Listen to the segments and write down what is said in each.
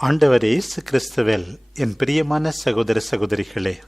ஆண்டவர் இயேசு கிறிஸ்துவில் என் பிரியமான சகோதர சகோதரிகளே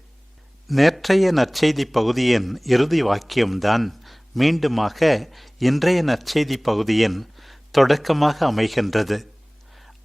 நேற்றைய நற்செய்தி பகுதியின் இறுதி வாக்கியம்தான் மீண்டுமாக இன்றைய நற்செய்தி பகுதியின் தொடக்கமாக அமைகின்றது.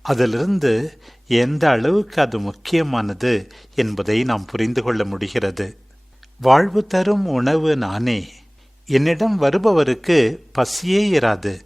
அதிலிருந்து எந்த அளவுக்கு அது முக்கியமானது என்பதை நாம் புரிந்து கொள்ள முடிகிறது. வாழ்வு தரும் உணவு நானே என்னிடம் வருபவருக்கு பசியே இராது.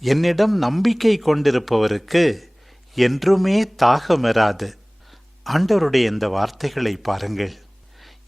என்னிடம் நம்பிக்கை கொண்டிருப்பவருக்கு என்றுமே தாகமிராது ஆண்டவருடைய இந்த வார்த்தைகளை பாருங்கள்.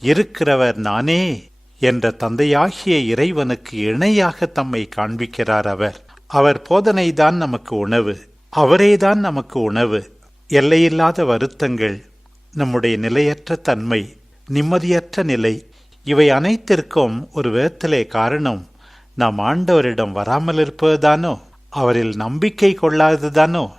இருக்கிறவர் நானே என்ற தந்தையாகிய இறைவனுக்கு இணையாக தம்மை காண்பிக்கிறார் அவர். அவர் போதனைதான் நமக்கு உணவு. அவரேதான் நமக்கு உணவு. எல்லையில்லாத வருத்தங்கள் நம்முடைய நிலையற்ற தன்மை நிம்மதியற்ற நிலை இவை அனைத்திற்கும் ஒரு விதத்திலே காரணம். நாம் ஆண்டவரிடம் வராமல் இருப்பதுதானோ? அவரில் நம்பிக்கை கொள்ளாததுதானோ?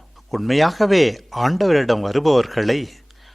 உண்மையாகவே ஆண்டவரிடம் வருபவர்களை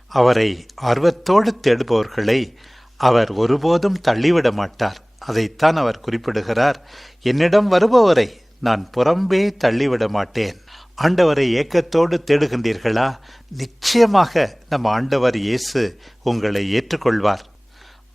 அவரை ஆர்வத்தோடு தேடுபவர்களை அவர் ஒருபோதும் தள்ளிவிட மாட்டார். அதைத்தான் அவர் குறிப்பிடுகிறார். என்னிடம் வருபவரை நான் புறம்பே தள்ளிவிட மாட்டேன். ஆண்டவரை ஏக்கத்தோடு தேடுகின்றீர்களா? நிச்சயமாக நம் ஆண்டவர் இயேசு உங்களை ஏற்றுக்கொள்வார்.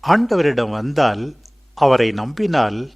ஆண்டவரிடம் வந்தால் அவரை நம்பினால்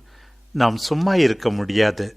நாம் சும்மா இருக்க முடியாது.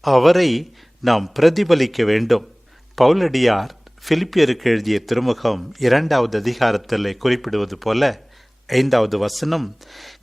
அவரை நாம் பிரதிபலிக்க வேண்டும். பவுலடியார் பிலிப்பியருக்கு எழுதிய திருமுகம் இரண்டாவது அதிகாரத்தில் குறிப்பிடுவது போல ஐந்தாவது வசனம்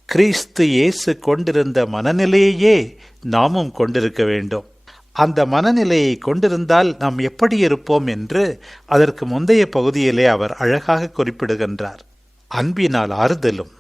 கிறிஸ்து இயேசு கொண்டிருந்த மனநிலையையே நாமும் கொண்டிருக்க வேண்டும். அந்த மனநிலையை கொண்டிருந்தால் நாம் எப்படி இருப்போம்? என்று அதற்கு முந்தைய பகுதியிலே அவர் அழகாக குறிப்பிடுகின்றார். அன்பினால் ஆறுதலும்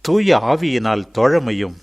தூய ஆவியினால் தோழமையும்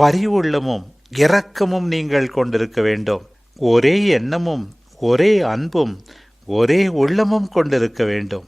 பரிவுள்ளமும் இரக்கமும் நீங்கள் கொண்டிருக்க வேண்டும். ஒரே எண்ணமும் ஒரே அன்பும் ஒரே உள்ளமும் கொண்டிருக்க வேண்டும்.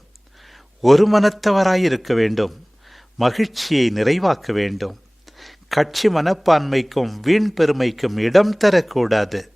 ஒரு மனத்தவராயிருக்க வேண்டும். மகிழ்ச்சியை நிறைவாக்க வேண்டும். கட்சி மனப்பான்மைக்கும் வீண் பெருமைக்கும் இடம் தரக்கூடாது.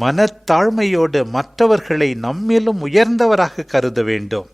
மனத்தாழ்மையோடு மற்றவர்களை நம்மிலும் உயர்ந்தவராக கருத வேண்டும்.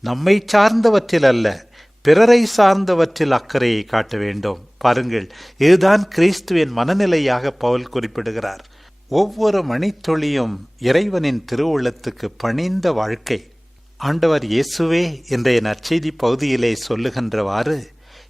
நம்மை சார்ந்தவற்றில் அல்ல பிறரை சார்ந்தவற்றில் அக்கறையை காட்ட வேண்டும். பாருங்கள் இதுதான் கிறிஸ்துவின் மனநிலையாக பவுல் குறிப்பிடுகிறார். ஒவ்வொரு மணித்துளியும் இறைவனின் திருவுள்ளத்துக்கு பணிந்த வாழ்க்கை. ஆண்டவர் இயேசுவே இன்றைய நற்செய்தி பகுதியிலே சொல்லுகின்றவாறு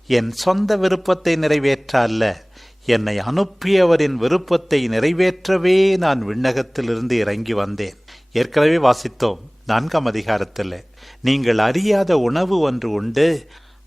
என் சொந்த விருப்பத்தை நிறைவேற்ற அல்ல என்னை அனுப்பியவரின் விருப்பத்தை நிறைவேற்றவே நான் விண்ணகத்திலிருந்து இறங்கி வந்தேன். ஏற்கனவே வாசித்தோம் நான்காம் அதிகாரத்தில் நீங்கள் அறியாத உணவு ஒன்று உண்டு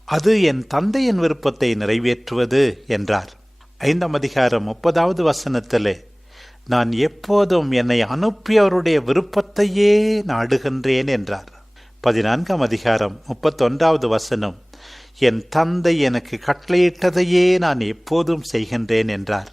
அது என் தந்தையின் விருப்பத்தை நிறைவேற்றுவது என்றார். ஐந்தாம் அதிகாரம் முப்பதாவது வசனத்திலே நான் எப்போதும் என்னை அனுப்பியவருடைய விருப்பத்தையே நாடுகின்றேன் என்றார். பதினான்காம் அதிகாரம் முப்பத்தொன்றாவது வசனம் என் தந்தை எனக்கு கட்டளையிட்டதையே நான் எப்போதும் செய்கின்றேன் என்றார்.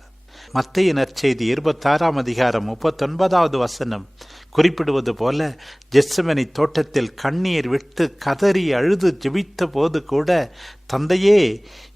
மத்திய நற்செய்தி இருபத்தாறாம் அதிகாரம் முப்பத்தொன்பதாவது வசனம் குறிப்பிடுவது போல ஜெஸ்ஸமனி தோட்டத்தில் கண்ணீர் விட்டு கதறி அழுது ஜெபித்த போது கூட தந்தையே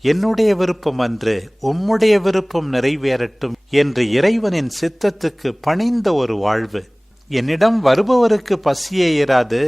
என்னுடைய விருப்பம் அன்று உம்முடைய விருப்பம் நிறைவேறட்டும் என்று இறைவனின் சித்தத்துக்கு பணிந்த ஒரு வாழ்வு. என்னிடம் வருபவருக்கு பசியே இராது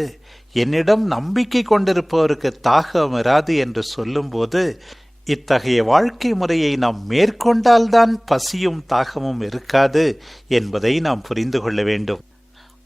என்னிடம் நம்பிக்கை கொண்டிருப்பவருக்கு தாகம் இராது என்று சொல்லும்போது இத்தகைய வாழ்க்கை முறையை நாம் மேற்கொண்டால்தான் பசியும் தாகமும் இருக்காது என்பதை நாம் புரிந்து கொள்ள வேண்டும்.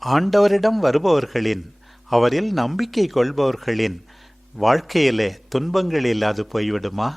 ஆண்டவரிடம் வருபவர்களின் அவரில் நம்பிக்கை கொள்பவர்களின் வாழ்க்கையிலே துன்பங்கள் இல்லாது போய்விடுமா?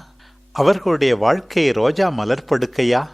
அவர்களுடைய வாழ்க்கை ரோஜா மலர்படுக்கையா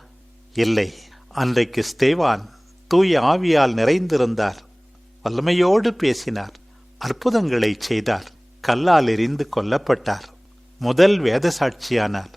இல்லை. அன்றைக்கு ஸ்தேவான் தூய ஆவியால் நிறைந்திருந்தார். வல்லமையோடு பேசினார். அற்புதங்களை செய்தார். கல்லால் எரிந்து கொல்லப்பட்டார். முதல் வேத சாட்சியானார்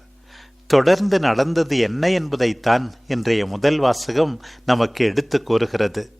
தொடர்ந்து நடந்தது என்ன என்பதைத்தான் இன்றைய முதல் வாசகம் நமக்கு எடுத்து கூறுகிறது.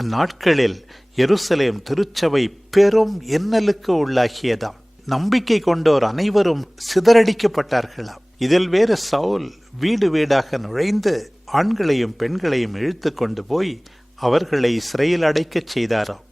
அந்நாட்களில் எருசலேம் திருச்சபை பெரும் இன்னலுக்கு உள்ளாகியதாம். நம்பிக்கை கொண்டோர் அனைவரும் சிதறடிக்கப்பட்டார்களாம். இதில் வேறு சவுல் வீடு வீடாக நுழைந்து ஆண்களையும் பெண்களையும் இழுத்து கொண்டு போய் அவர்களை சிறையில் அடைக்கச் செய்தாராம்.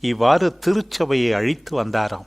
இவ்வாறு திருச்சபையை அழித்து வந்தாராம்.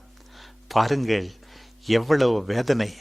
பாருங்கள் எவ்வளவு வேதனை.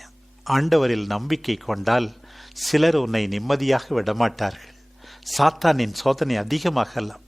ஆண்டவரில் நம்பிக்கை கொண்டால் சிலர் உன்னை நிம்மதியாக விடமாட்டார்கள். சாத்தானின் சோதனை அதிகமாகலாம்.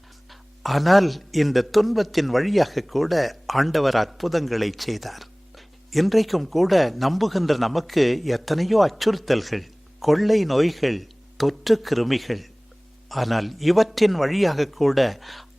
ஆனால் இந்த துன்பத்தின் வழியாக கூட ஆண்டவர் அற்புதங்களை செய்தார். இன்றைக்கும் கூட நம்புகின்ற நமக்கு எத்தனையோ அச்சுறுத்தல்கள் கொள்ளை நோய்கள் தொற்று கிருமிகள். ஆனால் இவற்றின் வழியாக கூட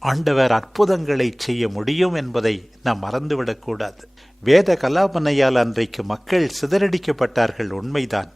ஆண்டவர் அற்புதங்களை செய்ய முடியும் என்பதை நாம் மறந்துவிடக்கூடாது வேத கலாபனையால் அன்றைக்கு மக்கள் சிதறடிக்கப்பட்டார்கள் உண்மைதான்.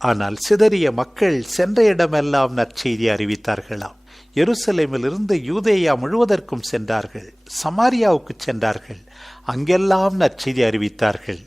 ஆனால் சிதறிய மக்கள் சென்ற இடமெல்லாம் நற்செய்தி அறிவித்தார்களாம். எருசலேமிலிருந்து யூதேயா முழுவதற்கும் சென்றார்கள். சமாரியாவுக்கு சென்றார்கள். அங்கெல்லாம் நற்செய்தி அறிவித்தார்கள்.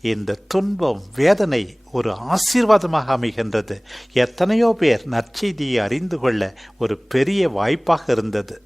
இந்த துன்பம் வேதனை ஒரு ஆசீர்வாதமாக அமைகின்றது. எத்தனையோ பேர் நற்செய்தியை அறிந்து கொள்ள ஒரு பெரிய வாய்ப்பாக இருந்தது.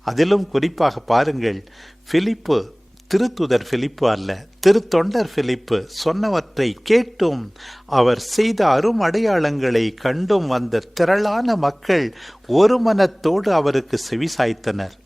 அதிலும் குறிப்பாக பாருங்கள் பிலிப்பு திருத்துதர் பிலிப்பு அல்ல திருத்தொண்டர் பிலிப்பு சொன்னவற்றை கேட்டும். அவர் செய்த அரும் அடையாளங்களை கண்டும் வந்த திரளான மக்கள் ஒரு மனத்தோடு அவருக்கு செவிசாய்த்தனர்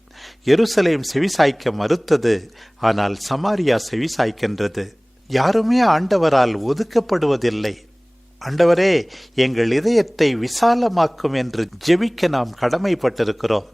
எருசலேம் செவிசாய்க்க மறுத்தது ஆனால் சமாரியா செவிசாய்க்கின்றது யாருமே ஆண்டவரால் ஒதுக்கப்படுவதில்லை. ஆண்டவரே எங்கள் இதயத்தை விசாலமாக்கும் என்று ஜெபிக்க நாம் கடமைப்பட்டிருக்கிறோம்.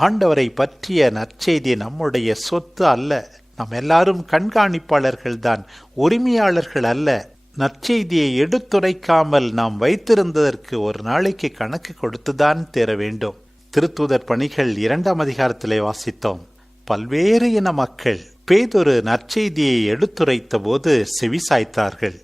ஆண்டவரை பற்றிய நற்செய்தி நம்முடைய சொத்து அல்ல. நாம் எல்லாரும் கண்காணிப்பாளர்கள் தான் உரிமையாளர்கள் அல்ல. நற்செய்தியை எடுத்துரைக்காமல் நாம் வைத்திருந்ததற்கு ஒரு நாளைக்கு கணக்கு கொடுத்துதான் தேர வேண்டும். திருத்தூதர் பணிகள் இரண்டாம் அதிகாரத்திலே வாசித்தோம். பல்வேறு இன மக்கள் பேதொரு நற்செய்தியை எடுத்துரைத்த போது செவிசாய்த்தார்கள்.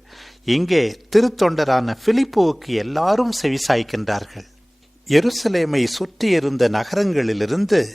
இங்கே திருத்தொண்டரான பிலிப்புவுக்கு எல்லாரும் செவிசாய்க்கின்றார்கள். எருசலேமை சுற்றியிருந்த நகரங்களிலிருந்து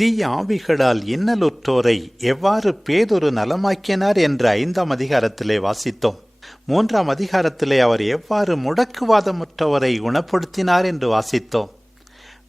தீயாவிகளால் இன்னலுற்றோரை எவ்வாறு பேதொரு நலமாக்கினார் என்று ஐந்தாம் அதிகாரத்திலே வாசித்தோம். மூன்றாம் அதிகாரத்திலே அவர் எவ்வாறு முடக்குவாதமுற்றவரை குணப்படுத்தினார் என்று வாசித்தோம்.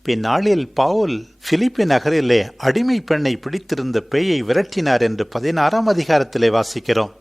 பின்னாளில் பவுல் பிலிப்பி நகரிலே அடிமை பெண்ணை பிடித்திருந்த பேயை விரட்டினார் என்று பதினாறாம் அதிகாரத்திலே வாசிக்கிறோம்.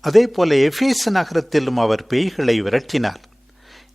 அதே போல எஃபேசு நகரத்திலும் அவர் பேய்களை விரட்டினார்.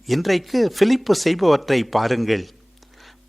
இன்றைக்கு பிலிப்பு செய்பவற்றை பாருங்கள்.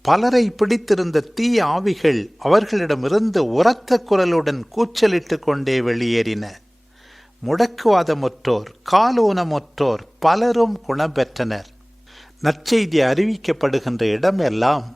பலரை பிடித்திருந்த தீய ஆவிகள் அவர்களிடமிருந்து உரத்த குரலுடன் கூச்சலிட்டு கொண்டே வெளியேறின. முடக்குவாதமற்றோர் காலோனமற்றோர் பலரும் குணம் பெற்றனர் நற்செய்தி அறிவிக்கப்படுகின்ற இடமெல்லாம்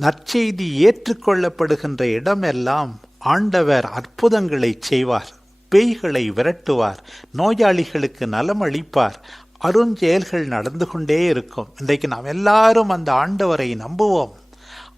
நற்செய்தி ஏற்றுக்கொள்ளப்படுகின்ற இடமெல்லாம் ஆண்டவர் அற்புதங்களை செய்வார். பேய்களை விரட்டுவார் நோயாளிகளுக்கு நலம் அளிப்பார் அருஞ்செயல்கள் நடந்து கொண்டே இருக்கும். இன்றைக்கு நாம் எல்லாரும் அந்த ஆண்டவரை நம்புவோம்.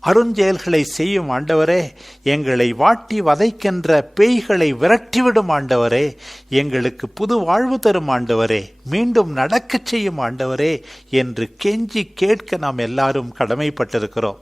அருஞ்செயல்களை செய்யும் ஆண்டவரே எங்களை வாட்டி வதைக்கின்ற பேய்களை விரட்டிவிடும் ஆண்டவரே எங்களுக்கு புது வாழ்வு தரும் ஆண்டவரே மீண்டும் நடக்கச் செய்யும் ஆண்டவரே என்று கெஞ்சி கேட்க நாம் எல்லாரும் கடமைப்பட்டிருக்கிறோம்.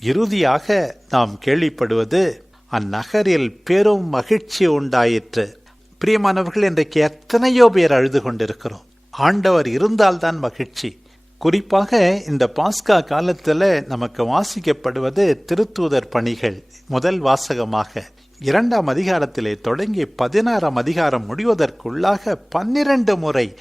இறுதியாக நாம் கேள்விப்படுவது அந்நகரில் பெரும் மகிழ்ச்சி உண்டாயிற்று. பிரியமானவர்கள் இன்றைக்கு எத்தனையோ பேர் அழுது கொண்டிருக்கிறோம். ஆண்டவர் இருந்தால்தான் மகிழ்ச்சி. குறிப்பாக இந்த பாஸ்கா காலத்தில் நமக்கு வாசிக்கப்படுவது திருத்தூதர் பணிகள் முதல் வாசகமாக. இரண்டாம் அதிகாரத்திலே தொடங்கி பதினாறாம் அதிகாரம் முடிவதற்குள்ளாக பன்னிரண்டு முறை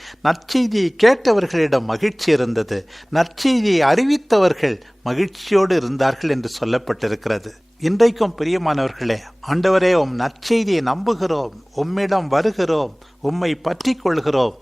நற்செய்தியை கேட்டவர்களிடம் மகிழ்ச்சி இருந்தது. நற்செய்தியை அறிவித்தவர்கள் மகிழ்ச்சியோடு இருந்தார்கள் என்று சொல்லப்பட்டிருக்கிறது. இன்றைக்கும் பிரியமானவர்களே ஆண்டவரே உம் நற்செய்தியை நம்புகிறோம் உம்மிடம் வருகிறோம் உம்மை பற்றி கொள்கிறோம்.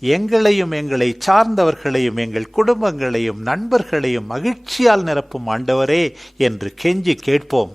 எங்களையும் எங்களை சார்ந்தவர்களையும் எங்கள் குடும்பங்களையும் நண்பர்களையும் மகிழ்ச்சியால் நிரப்பும் ஆண்டவரே என்று கெஞ்சி கேட்போம்.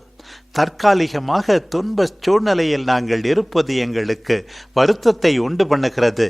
தற்காலிகமாக துன்ப சூழ்நிலையில் நாங்கள் இருப்பது எங்களுக்கு வருத்தத்தை உண்டு பண்ணுகிறது.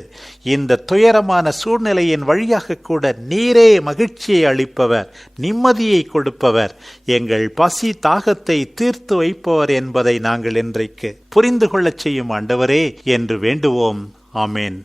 இந்த துயரமான சூழ்நிலையின் வழியாக கூட நீரே மகிழ்ச்சியை அளிப்பவர் நிம்மதியை கொடுப்பவர். எங்கள் பசி தாகத்தை தீர்த்து வைப்பவர் என்பதை நாங்கள் இன்றைக்கு புரிந்து கொள்ளச் செய்யும் ஆண்டவரே என்று வேண்டுவோம். ஆமேன்.